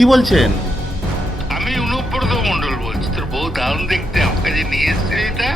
কি বলছেন? আমি অনুব্রত মন্ডল বলছি। তোর বউ দারুণ দেখতে আমার কাছে নিয়ে এসছে এটা?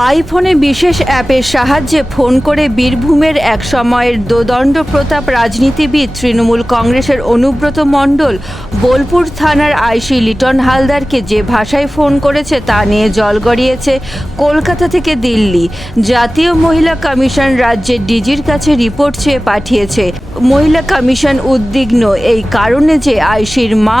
আইফোনে বিশেষ অ্যাপের সাহায্যে ফোন করে বীরভূমের এক সময়ের দোদণ্ড প্রতাপ রাজনীতিবিদ তৃণমূল কংগ্রেসের অনুব্রত মণ্ডল বোলপুর থানার আইসি লিটন হালদারকে যে ভাষায় ফোন করেছে তা নিয়ে জল গড়িয়েছে কলকাতা থেকে দিল্লি। জাতীয় মহিলা কমিশন রাজ্যের ডিজির কাছে রিপোর্ট চেয়ে পাঠিয়েছে। মহিলা কমিশন উদ্বিগ্ন এই কারণে যে আইসির মা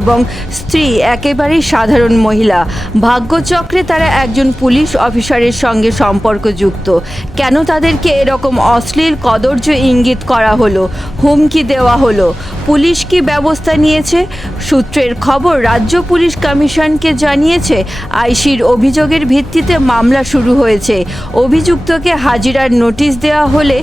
এবং স্ত্রী একেবারেই সাধারণ মহিলা। ভাগ্যচক্রে তারা একজন পুলিশ অফিসারের সঙ্গে সম্পর্কযুক্ত। কেন তাদেরকে এরকম অশ্লীল কদর্য ইঙ্গিত করা হলো? হুমকি দেওয়া হলো? পুলিশ কি ব্যবস্থা নিয়েছে? সূত্রের খবর, রাজ্য পুলিশ কমিশনকে জানিয়েছে, আইসির অভিযোগের ভিত্তিতে মামলা শুরু হয়েছে। অভিযুক্তকে হাজিরার নোটিশ দেওয়া হলে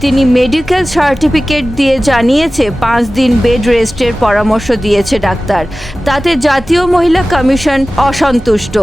তিনি মেডিকেল সার্টিফিকেট দিয়ে জানিয়েছে, পাঁচ দিন বেড রেস্টের পরামর্শ দিয়েছে ডাক্তার। তাতে জাতীয় মহিলা কমিশন অসন্তুষ্ট।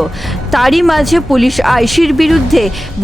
তারই মাঝে পুলিশ আইসির বিরুদ্ধে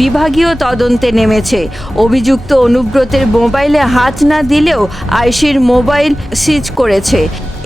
বিভাগীয় তদন্তে নেমেছে। অভিযুক্ত অনুব্রতের মোবাইলে হাত না দিলেও আইসির মোবাইল সিজ করেছে।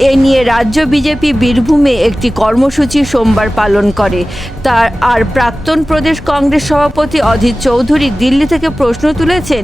এ নিয়ে রাজ্য বিজেপি বীরভূমে একটি কর্মসূচি সোমবার পালন করে। তার আর প্রাক্তন প্রদেশ কংগ্রেস সভাপতি অধীর চৌধুরী দিল্লি থেকে প্রশ্ন তুলেছেন,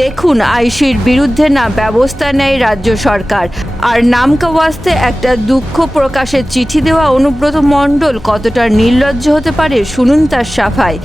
দেখুন, আইসির বিরুদ্ধে না ব্যবস্থা নেয় রাজ্য সরকার। আর নামকা ওয়াস্তে একটা দুঃখ প্রকাশের চিঠি দেওয়া অনুব্রত মণ্ডল কতটা নির্লজ্জ হতে পারে, শুনুন তার সাফায়।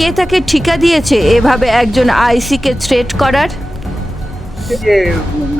কে তাকে ঠিকা দিয়েছে? এভাবে একজন আইসিকে থ্রেট করার? যে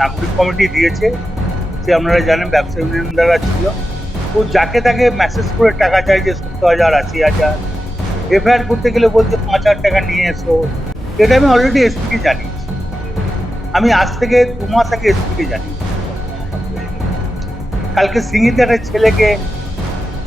নাগরিক কমিটি দিয়েছে, সে আপনারা জানেন ব্যবসা দ্বারা ছিল। ও যাকে তাকে মেসেজ করে টাকা চাইছে সত্তর হাজার, আশি হাজার এফআইআর করতে গেলে বলছে পাঁচ হাজার টাকা নিয়ে এসো। এটা আমি অলরেডি এসপিকে জানিয়েছি। আমি আজ থেকে দু মাস আগে এসপিকে জানিয়েছি। কালকে সিঙ্গিতে একটা ছেলেকে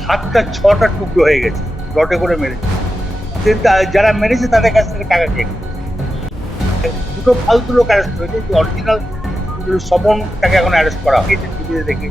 হাতটা ছটা টুকরো হয়ে গেছে রটে করে মেরেছে। যারা মেরেছে তাদের কাছ থেকে টাকা নিয়েছে। দুটো ফালতু লোক অ্যারেস্ট হয়েছে যে অরিজিনাল স্বপনটাকে এখন অ্যারেস্ট করা হয়েছে টিভিতে দেখে।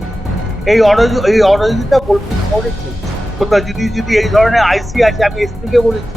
এই অরজ এই অরজিতা বোলপুর শহরে চলছে। কোথাও যদি যদি এই ধরনের আইসি আছে, আমি এসপিকে বলেছি।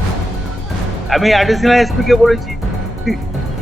আমি অ্যাডিশনাল এসপিকে বলেছি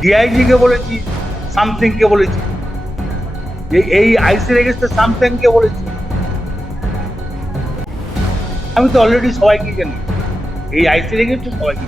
ডিআইজিকে বলেছি সামথিংকে বলেছি। এই আইসি রেজিস্টার সামথিংকে বলেছি। আমি তো অলরেডি সবাইকে জানি। এই আইসি রেজিস্টার সবাইকে।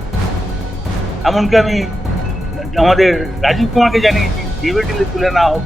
এমনকি আমি আমাদের রাজীব কুমারকে জানিয়েছি ডিবেটিলে তুলে না হোক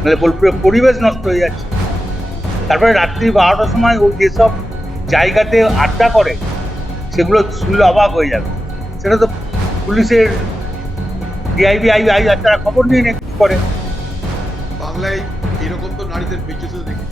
নাহলে বোলপুরের পরিবেশ নষ্ট হয়ে যাচ্ছে তারপরে রাত্রি বারোটার সময় ও যেসব জায়গাতে আড্ডা করে, সেগুলো শুনলে অবাক হয়ে যাবে সেটা তো পুলিশের ডিআইবি আই আই তারা খবর নিয়ে করে বাংলায় এরকম তো নারীদের বেঁচে দেখি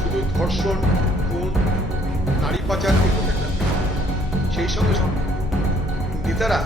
শুধু ধর্ষণ, খুন, নারী পাচার। সেই সঙ্গে সঙ্গে নেতারা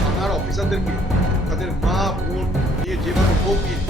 থানার অফিসারদেরকে তাদের মা, বোন নিয়ে যেভাবে বউ নিয়ে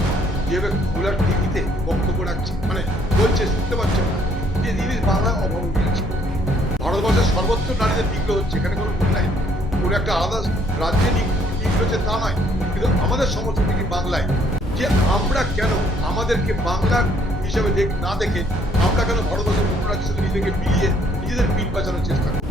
যেভাবে খোলার টিভিতে বক্তব্য রাখছে মানে বলছে, শুনতে পাচ্ছে না, যে জিনিস বাংলা অভাব আছে। ভারতবর্ষের সর্বত্র নারীদের নিগ্রহ হচ্ছে, এখানে কোনো ভুল নাই। কোনো একটা আলাদা রাজ্যে নিগ্রহ হচ্ছে তা নয়, কিন্তু আমাদের সমস্ত দিকে বাংলায়। যে আমরা কেন আমাদেরকে বাংলা হিসেবে দেখ, না দেখে আমরা কেন ভারতবর্ষের অন্য রাজ্যের সাথে নিজেকে মিলিয়ে নিজেদের পিঠ বাঁচানোর চেষ্টা করি?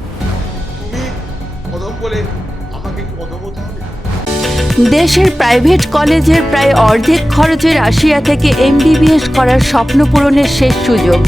বলে আমাকে অধম হবে? দেশের প্রাইভেট কলেজের প্রায় অর্ধেক খরচে রাশিয়া থেকে এমবিবিএস করার স্বপ্ন পূরণের শেষ সুযোগ।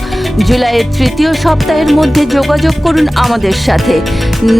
জুলাইয়ের তৃতীয় সপ্তাহের মধ্যে যোগাযোগ করুন আমাদের সাথে।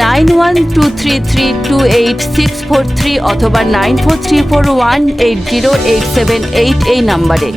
Nine one two three three two eight six four three অথবা nine four three four one eight zero eight seven eight এই নাম্বারে।